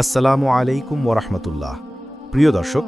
আসসালামু আলাইকুম ওরহমতুল্লাহ প্রিয় দর্শক,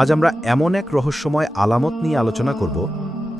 আজ আমরা এমন এক রহস্যময় আলামত নিয়ে আলোচনা করব,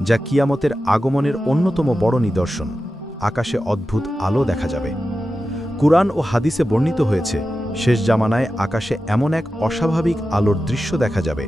যা কিয়ামতের আগমনের অন্যতম বড় নিদর্শন। আকাশে অদ্ভুত আলো দেখা যাবে। কুরআন ও হাদিসে বর্ণিত হয়েছে, শেষ জামানায় আকাশে এমন এক অস্বাভাবিক আলোর দৃশ্য দেখা যাবে,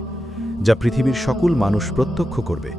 যা পৃথিবীর সকল মানুষ প্রত্যক্ষ করবে।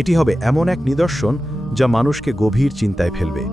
এটি হবে এমন এক নিদর্শন যা মানুষকে গভীর চিন্তায় ফেলবে।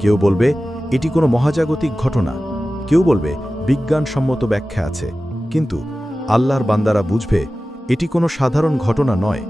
কেউ বলবে, এটি কোনো মহাজাগতিক ঘটনা। কেউ বলবে বিজ্ঞানসম্মত ব্যাখ্যা আছে। কিন্তু আল্লাহর বান্দারা বুঝবে, এটি কোনো সাধারণ ঘটনা নয়,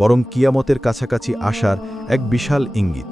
বরং কিয়ামতের কাছাকাছি আসার এক বিশাল ইঙ্গিত।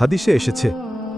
হাদিসে এসেছে,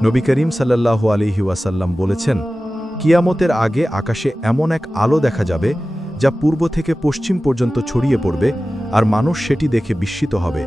নবী করিম সাল্লাল্লাহু আলিহি ওয়াসাল্লাম বলেছেন, কিয়ামতের আগে আকাশে এমন এক আলো দেখা যাবে, যা পূর্ব থেকে পশ্চিম পর্যন্ত ছড়িয়ে পড়বে, আর মানুষ সেটি দেখে বিস্মিত হবে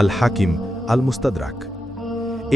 আল হাকিম আল মুস্তাদরাক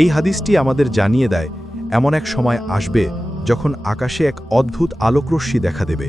এই হাদিসটি আমাদের জানিয়ে দেয়, এমন এক সময় আসবে যখন আকাশে এক অদ্ভুত আলোকরশ্মি দেখা দেবে,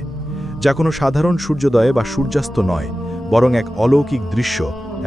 যা কোনো সাধারণ সূর্যোদয়ে বা সূর্যাস্ত নয়, বরং এক অলৌকিক দৃশ্য,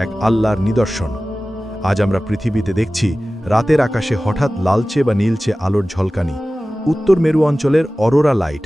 এক আল্লাহর নিদর্শন। আজ আমরা পৃথিবীতে দেখছি, রাতের আকাশে হঠাৎ লালচে বা নীলচে আলোর ঝলকানি, উত্তর মেরু অঞ্চলের অরোরা লাইট,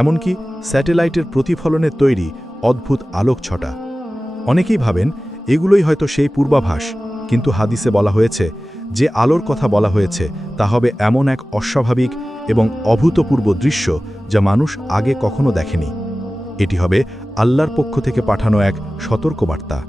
এমনকি স্যাটেলাইটের প্রতিফলনে তৈরি অদ্ভুত আলোক ছটা। অনেকেই ভাবেন, এগুলোই হয়তো সেই পূর্বাভাস, কিন্তু হাদিসে বলা হয়েছে যে আলোর কথা বলা হয়েছে, তা হবে এমন এক অস্বাভাবিক এবং অভূতপূর্ব দৃশ্য যা মানুষ আগে কখনো দেখেনি। এটি হবে আল্লাহর পক্ষ থেকে পাঠানো এক সতর্কবার্তা।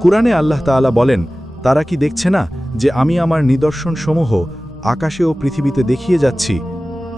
কুরআনে আল্লাহ তাআলা বলেন, তারা কি দেখছে না যে আমি আমার নিদর্শনসমূহ আকাশে ও পৃথিবীতে দেখিয়ে যাচ্ছি,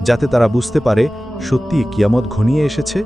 যাতে তারা বুঝতে পারে সত্যি কিয়ামত ঘনিয়ে এসেছে?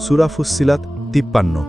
সুরাফুসিলাত তিপ্পান্ন।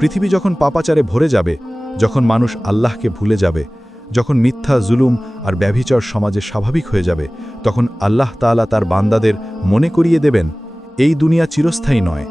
পৃথিবী যখন পাপাচারে ভরে যাবে, যখন মানুষ আল্লাহকে ভুলে যাবে যখন মিথ্যা, জুলুম আর ব্যভিচর সমাজে স্বাভাবিক হয়ে যাবে, তখন আল্লাহ তাআলা তার বান্দাদের মনে করিয়ে দেবেন, এই দুনিয়া চিরস্থায়ী নয়।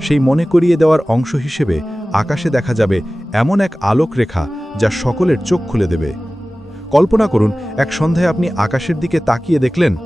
সেই মনে করিয়ে দেওয়ার অংশ হিসেবে আকাশে দেখা যাবে এমন এক আলোক রেখা যা সকলের চোখ খুলে দেবে। কল্পনা করুন, এক সন্ধ্যায় আপনি আকাশের দিকে তাকিয়ে দেখলেন,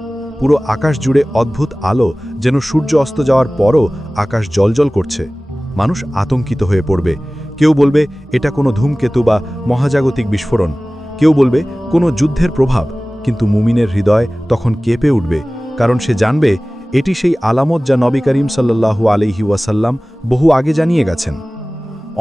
পুরো আকাশ জুড়ে অদ্ভুত আলো যেন সূর্য অস্ত যাওয়ার পরও আকাশ জলজল করছে। মানুষ আতঙ্কিত হয়ে পড়বে। কেউ বলবে, এটা কোনো ধূমকেতু বা মহাজাগতিক বিস্ফোরণ। কেউ বলবে, কোনো যুদ্ধের প্রভাব। কিন্তু মুমিনের হৃদয় তখন কেঁপে উঠবে, কারণ সে জানবে, এটি সেই আলামত যা নবী করিম সাল্লাহু আলিহি ওয়াসাল্লাম বহু আগে জানিয়ে গেছেন।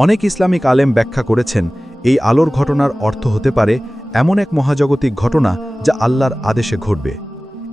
অনেক ইসলামিক আলেম ব্যাখ্যা করেছেন, এই আলোর ঘটনার অর্থ হতে পারে এমন এক মহাজাগতিক ঘটনা যা আল্লাহর আদেশে ঘটবে।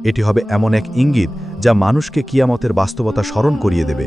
এটি হবে এমন এক ইঙ্গিত যা মানুষকে কিয়ামতের বাস্তবতা স্মরণ করিয়ে দেবে।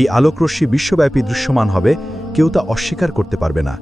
এই আলোকরশ্মি বিশ্বব্যাপী দৃশ্যমান হবে, কেউ তা অস্বীকার করতে পারবে না।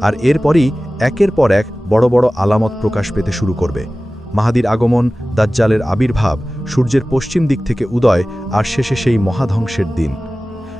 আর এরপরই একের পর এক বড় বড় আলামত প্রকাশ পেতে শুরু করবে। মাহাদির আগমন, দাজ্জালের আবির্ভাব, সূর্যের পশ্চিম দিক থেকে উদয় আর শেষে সেই মহাধ্বংসের দিন।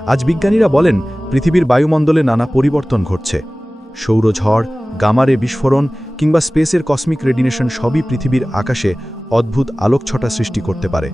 আজ বিজ্ঞানীরা বলেন, পৃথিবীর বায়ুমণ্ডলে নানা পরিবর্তন ঘটছে। সৌরঝড় গামারে বিস্ফোরণ কিংবা স্পেসের কসমিক রেডিনেশন সবই পৃথিবীর আকাশে অদ্ভুত আলোকছটা সৃষ্টি করতে পারে।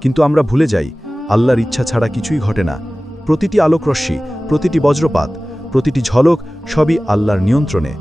কিন্তু আমরা ভুলে যাই, আল্লাহর ইচ্ছা ছাড়া কিছুই ঘটে না। প্রতিটি আলোকরশ্মি, প্রতিটি বজ্রপাত প্রতিটি ঝলক সবই আল্লাহর নিয়ন্ত্রণে।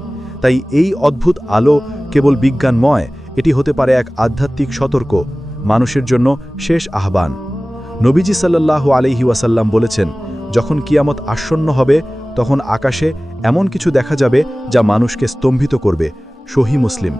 তাই এই অদ্ভুত আলো কেবল বিজ্ঞানময়, এটি হতে পারে এক আধ্যাত্মিক সতর্ক, মানুষের জন্য শেষ আহ্বান। নবীজি সাল্লাহ আলহি ওয়াসাল্লাম বলেছেন, যখন কিয়ামত আসন্ন হবে, তখন আকাশে এমন কিছু দেখা যাবে যা মানুষকে স্তম্ভিত করবে। সহি মুসলিম।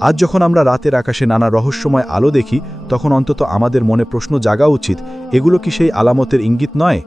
আজ যখন আমরা রাতের আকাশে নানা রহস্যময় আলো দেখি, তখন অন্তত আমাদের মনে প্রশ্ন জাগা উচিত, এগুলো কি সেই আলামতের ইঙ্গিত নয়?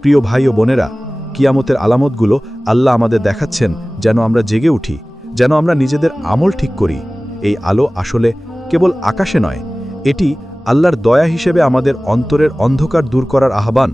প্রিয় ভাই ও বোনেরা কিয়ামতের আলামতগুলো আল্লাহ আমাদের দেখাচ্ছেন যেন আমরা জেগে উঠি, যেন আমরা নিজেদের আমল ঠিক করি। এই আলো আসলে কেবল আকাশে নয়, এটি আল্লাহর দয়া হিসেবে আমাদের অন্তরের অন্ধকার দূর করার আহ্বান।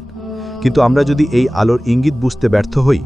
কিন্তু আমরা যদি এই আলোর ইঙ্গিত বুঝতে ব্যর্থ হই,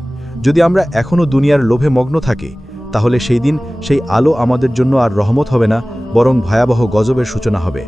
যদি আমরা এখনও দুনিয়ার লোভে মগ্ন থাকি, তাহলে সেই দিন সেই আলো আমাদের জন্য আর রহমত হবে না, বরং ভয়াবহ গজবের সূচনা হবে।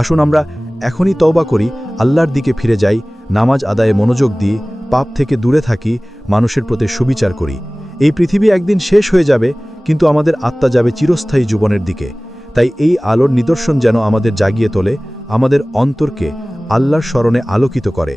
আসুন আমরা এখনই তওবা করি, আল্লাহর দিকে ফিরে যাই, নামাজ আদায়ে মনোযোগ দিই পাপ থেকে দূরে থাকি, মানুষের প্রতি সুবিচার করি। এই পৃথিবী একদিন শেষ হয়ে যাবে, কিন্তু আমাদের আত্মা যাবে চিরস্থায়ী জীবনের দিকে। তাই এই আলোর নিদর্শন যেন আমাদের জাগিয়ে তোলে, আমাদের অন্তরকে আল্লাহর স্মরণে আলোকিত করে।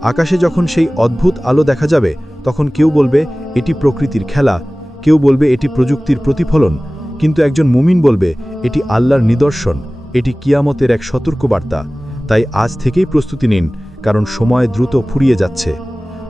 আকাশে যখন সেই অদ্ভুত আলো দেখা যাবে, তখন কেউ বলবে, এটি প্রকৃতির খেলা। কেউ বলবে, এটি প্রযুক্তির প্রতিফলন। কিন্তু একজন মুমিন বলবে, এটি আল্লাহর নিদর্শন। এটি কিয়ামতের এক সতর্কবার্তা। তাই আজ থেকেই প্রস্তুতি নিন, কারণ সময় দ্রুত ফুরিয়ে যাচ্ছে।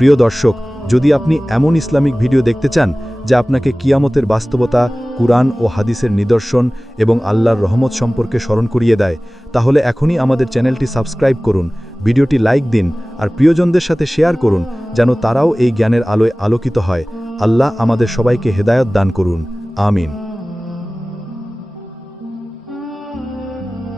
প্রিয় দর্শক, যদি আপনি এমন ইসলামিক ভিডিও দেখতে চান যা আপনাকে কিয়ামতের বাস্তবতা, কুরআন ও হাদিসের নিদর্শন এবং আল্লাহর রহমত সম্পর্কে স্মরণ করিয়ে দেয়, তাহলে এখনই আমাদের চ্যানেলটি সাবস্ক্রাইব করুন, ভিডিওটি লাইক দিন আর প্রিয়জনদের সাথে শেয়ার করুন যেন তারাও এই জ্ঞানের আলোয় আলোকিত হয়। আল্লাহ আমাদের সবাইকে হেদায়ত দান করুন। আমিন।